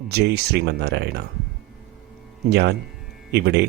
ജയ് ശ്രീമന്നാരായണ. ഞാൻ ഇവിടെ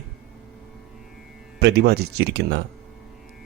പ്രതിപാദിച്ചിരിക്കുന്ന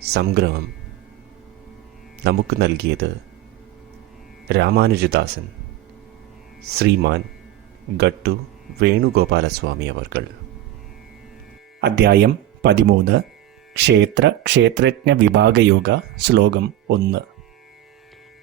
സംഗ്രഹം നമുക്ക് നൽകിയത് രാമാനുജദാസൻ ശ്രീമാൻ ഗട്ടു വേണുഗോപാലസ്വാമി അവർകൾ. അധ്യായം പതിമൂന്ന് ക്ഷേത്ര ക്ഷേത്രജ്ഞ വിഭാഗയോഗ ശ്ലോകം ഒന്ന്.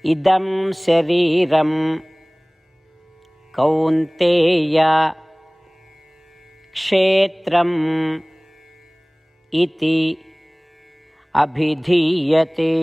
ഇതം ശരീരം കൗന്തേയ ക്ഷേത്രം ഇതി അഭിധീയത്തെ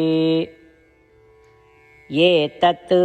ഏതത്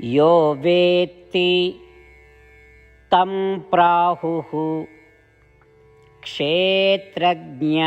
യോ വേത്തി തം പ്രാഹുഃ ക്ഷേത്രജ്ഞ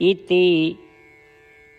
ഇതി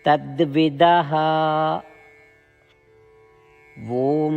തദ്വിദഃ ഓം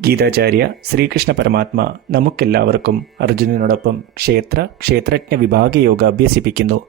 ഗീതാചാര്യ ശ്രീകൃഷ്ണ പരമാത്മ നമുക്കെല്ലാവർക്കും അർജുനനോടൊപ്പം ക്ഷേത്ര ക്ഷേത്രജ്ഞ വിഭാഗ യോഗ അഭ്യസിപ്പിക്കുന്നു.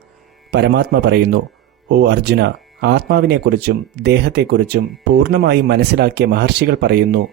പരമാത്മ പറയുന്നു ഓ അർജുന ആത്മാവിനെക്കുറിച്ചും ദേഹത്തെക്കുറിച്ചും പൂർണമായി മനസ്സിലാക്കിയ മഹർഷികൾ പറയുന്നു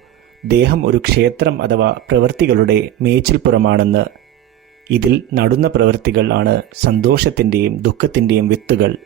ദേഹം ഒരു ക്ഷേത്രം അഥവാ പ്രവൃത്തികളുടെ മേച്ചിൽപ്പുറമാണെന്ന്. ഇതിൽ നടുന്ന പ്രവൃത്തികൾ ആണ് സന്തോഷത്തിന്റെയും ദുഃഖത്തിന്റെയും വിത്തുകൾ.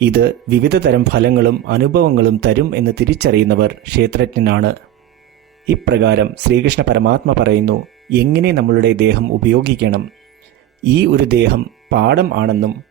ഇത് വിവിധ തരം ഫലങ്ങളും അനുഭവങ്ങളും തരും എന്ന് തിരിച്ചറിയുന്നവർ ക്ഷേത്രജ്ഞനാണ്. ഇപ്രകാരം ശ്രീകൃഷ്ണ പരമാത്മ പറയുന്നു എങ്ങനെ നമ്മളുടെ ദേഹം ഉപയോഗിക്കണം? ഈ ഒരു ദേഹം പാടം ആണെന്നും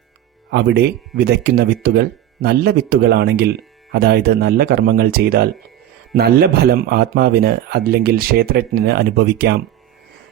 അവിടെ വിതയ്ക്കുന്ന വിത്തുകൾ നല്ല വിത്തുകളാണെങ്കിൽ അതായത് നല്ല കർമ്മങ്ങൾ ചെയ്താൽ നല്ല ഫലം ആത്മാവിന് അല്ലെങ്കിൽ ക്ഷേത്രജ്ഞന് അനുഭവിക്കാം.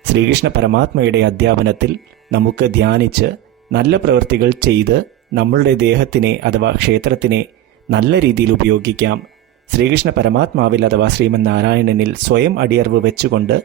ശ്രീകൃഷ്ണ പരമാത്മയുടെ അധ്യാപനത്തിൽ നമുക്ക് ധ്യാനിച്ച് നല്ല പ്രവൃത്തികൾ ചെയ്ത് നമ്മളുടെ ദേഹത്തിനെ അഥവാ ക്ഷേത്രത്തിനെ നല്ല രീതിയിൽ ഉപയോഗിക്കാം. ശ്രീകൃഷ്ണ പരമാത്മാവിൽ അഥവാ ശ്രീമൻ നാരായണനിൽ സ്വയം അടിയർവ് വെച്ചുകൊണ്ട്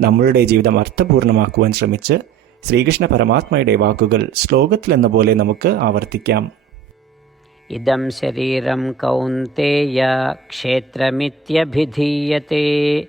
നമ്മളുടെ ജീവിതം അർത്ഥപൂർണമാക്കുവാൻ ശ്രമിച്ച് ശ്രീകൃഷ്ണ പരമാത്മയുടെ വാക്കുകൾ ശ്ലോകത്തിലെന്ന പോലെ നമുക്ക് ആവർത്തിക്കാം. ഇതം ശരീരം കൗന്തേയ ക്ഷേത്രമിത്യഭിധീയത്തെ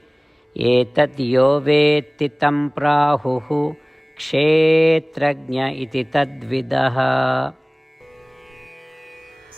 ക്ഷേത്രജ്ഞ ഇതി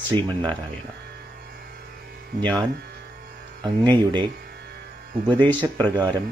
ശ്രീമന്നാരായണ. ഞാൻ അങ്ങയുടെ ഉപദേശപ്രകാരം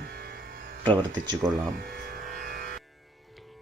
പ്രവർത്തിച്ചു കൊള്ളാം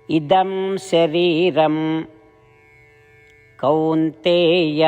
ഇതം ശരീരം കൗന്തേയ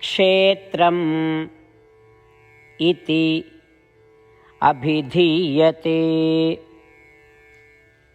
ക്ഷേത്രം ഇതി അഭിധീയത്തെ.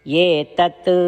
ഏതത്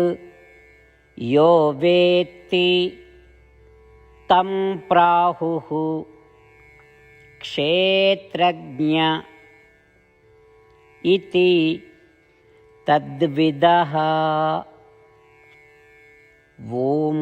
യോ വേത്തി तं प्राहुः। क्षेत्रज्ञ इति तद्विदः। ॐ।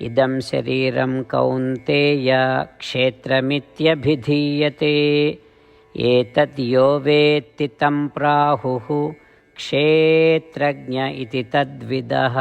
इदं शरीरं कौन्तेय क्षेत्रमित्यभिधीयते। एतद् यो वेत्ति तं प्राहुः। क्षेत्रज्ञ इति तद्विदः।